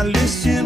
Alice